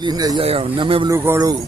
လေးနဲ့ရရအောင်နာမည်ဘယ်လိုခေါ်တော့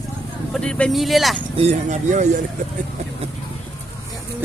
ပတိပဲမြည်လေးလားအေးငါပြောရတယ်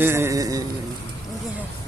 အေးအေးအေး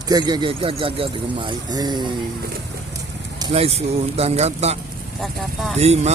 ကဲကဲကဲကကကတကမိုင်းအေးလိုက်စုံတန်ဂတတကတာဒီမ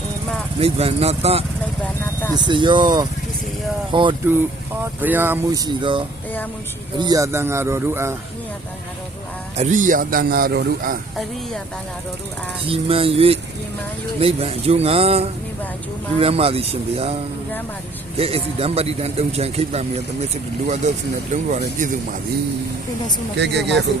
ဒီမနိဗ္ဗာန်တနိဗ္ဗာန်တာပစ္စယောပစ္စယောဟောတုဟောဘုရားအမှုရှိသောတရားမှုရှိအသောရိယာတန်ဃာတော်တို့အားနိယတန်ဃာ တော်တို့အားအရိယာတန်ဃာတော်တို့အားအရိယတန်ဃာတော်တို့အားကြီးမှန်၍ညီမ၍နိဗ္ဗာန်အကျိုးငါနိဗ္ဗာန်အကျိုးမှာလူရမ်းပါသည်ရှင်ဗျာလူရမ်းပါသည်ရှင်ကဲအစီတံပတိတံတုံချံခိပ္ပမေသမစ္စိလူအပ်သောစနေတုံးတော်နဲ့ပြည့်စုံပါသည်သင်တဲ့ဆုံးကဲကဲကဲဟုတ်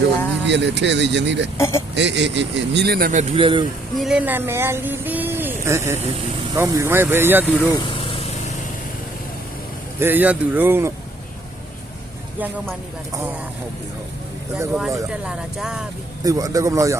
ပြောညီလေးလည်းထဲ့သေးခြင်းသေးတယ်အေးအေးအေးအေးညီလေးနာမည်ဒူတယ်လို့ညီလေးနာမည်ကလီလီအေးအေးအေးကောင်းပြီခမိုင်းဘယ်အရတူတော့ဘယ်အရတူတော့လို့ ရန်ကုန်မှာနေပါတယ်အောခင်ဗျာ်ဟုတ်ပြီဟုတ်ရအန်သက်ကကုန်ဘယ်ကနေလောက်ရတက်လာတာကြာပြီအေးပေါ့အသက်ကဘယ်လောက်ရ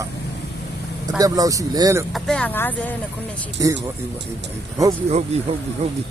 အသက်ဘယ်လောက်ရှိလဲလို့အသက်က50နဲ့ခုနှစ်ရှိပြီ အေးပေါ့အေးပေါ့အေးပေါ့ဟုတ်ပြီဟုတ်ပြီဟုတ်ပြီဟုတ်ပြီ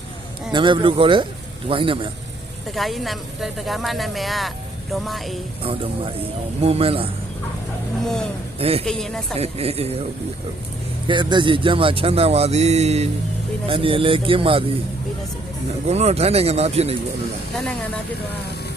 နာမည်ဘယ်လိုခေါ်လဲဒီပိုင်းနာမည်တခါကြီးနာတခါမနာမည်ကဒေါမအေးအော်တော့မအေးမုံမဲလား မွန်ကရင်နဲ့ဆက်အေးအေးဟုတ်ပြီဟုတ်ကဲအသက်ရှင်ကျမ်းမှာချမ်းသာပါသည်အနေနဲ့လည်းကင်းပါသည်ပြီးနေစီနေအကုန်လုံးထိုင်းနိုင်ငံသားဖြစ်နေပြီအဲ့လိုလားတန်းနိုင်ငံသားဖြစ်သွားဖြစ်သွား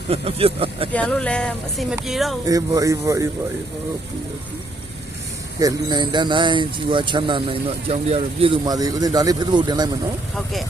ပြန်လို့လည်းအစီမပြေတော့ဘူးအေးဘောအေးဘောအေးဘောအေးဘောဟုတ်ပြီဟုတ်ပြီကဲလူနိုင်တန်းနိုင်ជីဝချမ်းသာနိုင်တော့အကြောင်းတရားတော့ပြည့်စုံပါသေးဦးဇင်းဒါလေး Facebook တင်လိုက်မယ်နော်ဟုတ်ကဲ့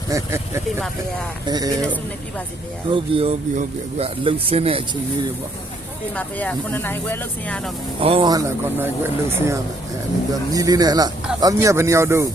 ဒီမှာဖေရဒီနေ့စုနေပြပါစီဖေရဟုတ်ပြီဟုတ်ပြီဟုတ်ပြီအခုကလှုပ်ဆင်းတဲ့အချိန်လေးတွေပေါ့ဒီမှာဖေရခုနှစ်နိုင်ခွဲလောက်ဆင်းရတော့မယ်ဟောဟလာကောနိုင်ကွယ်လှုပ်ဆင်းရမယ်အဲဒီကမြည်လေးနဲ့ဟလားအမြတ်ဘယ်နှစ်ယောက်တော့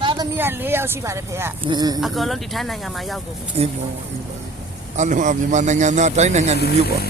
သားသမီးက၄ယောက်ရှိပါတယ်ဖေရအကောင်လုံးဒီထိုင်းနိုင်ငံမှာရောက်ကုန်ပြီအေးဘောအေးဘော အလုံးအမြန်မာနိုင်ငံသားတိုင်းနိုင်ငံလူမျိုးပေါ့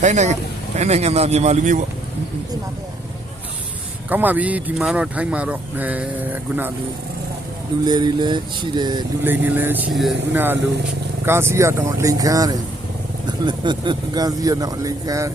တိုင်းနိုင်ငံတိုင်းနိုင်ငံသားမြန်မာလူမျိုးပေါ့ဒီမှာဖေရကောင်းပါပြီဒီမှာတော့ထိုင်းမှာတော့အဲခုနလူလူလေတွေလည်းရှိတယ်လူလိန်တွေလည်းရှိတယ်ခုနကလူကားစီရတောင်လိန်ခမ်းရတယ်ကားစီရတောင်လိန်ခမ်း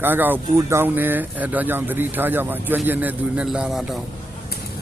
ကားကောက်ပူတောင်းနေအဲဒါကြောင့်သတိထားကြပါကြွန့်ကျင်တဲ့သူနဲ့လာတာတောင်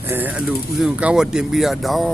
အဲအလူဥစဉ်ကားဝတ်တင်ပြီးတာတောင်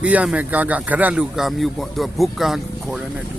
ပြရမယ်ကားကခရက်လူကားမျိုးပေါ့သူကဘုတ်ကားခေါ်ရတဲ့တူ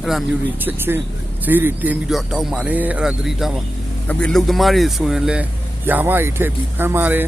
အဲ့ဒါမျိုးတွေချက်ချင်းဈေးတွေတင်ပြီးတော့တောင်းပါလေအဲ့ဒါသတိထားပါနောက်ပြီးလုံသမားတွေဆိုရင်လည်းယာမတွေထည့်ပြီးဖမ်းပါတယ်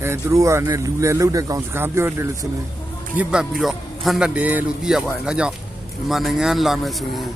အဲသူတို့ကလည်းလူလည်းလှုပ်တဲ့ကောင်စကားပြောတယ်လို့ဆိုရင်ညစ်ပတ်ပြီးတော့ဖမ်းတတ်တယ်လို့သိရပါတယ်ဒါကြောင့်မြန်မာနိုင်ငံလာမယ်ဆိုရင်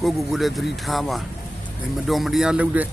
ကိုယ့်ကိုယ်ကိုယ်လည်းသတိထားပါအဲမတော်မတရားလှုပ်တဲ့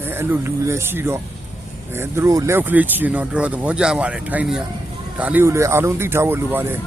အဲအဲ့လိုလူလည်းရှိတော့အဲသူတို့လက်ကလေးချင်တော့တော်တော်သဘောကျပါတယ်ထိုင်းနေရ ဒါလေးကိုလည်းအားလုံးသိထားဖို့လိုပါတယ်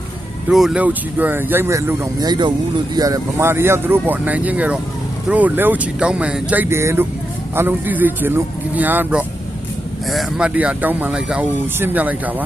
သူတို့လက်ချီပြောရင်ရိုက်မဲ့အလုပ်တော့မရိုက်တော့ဘူးလို့သိရတယ်ဗမာတွေကသူတို့ပေါ်နိုင်ချင်းကြတော့သူတို့လက်ချီတောင်းမှန်ကြိုက်တယ်လို့အလုံးသိစေချင်လို့ဒီညာတော့အဲအမတ်တရားတောင်းပန်လိုက်တာဟိုရှင်းပြလိုက်တာပါ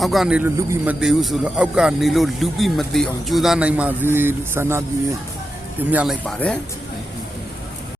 အောက်ကနေလို့လူပြီးမသေးဘူးဆိုတော့အောက်ကနေလို့လူပြီးမသေးအောင်ကြိုးစားနိုင်ပါစေလို့ဆန္ဒပြုရင်ပြမြလိုက်ပါတယ်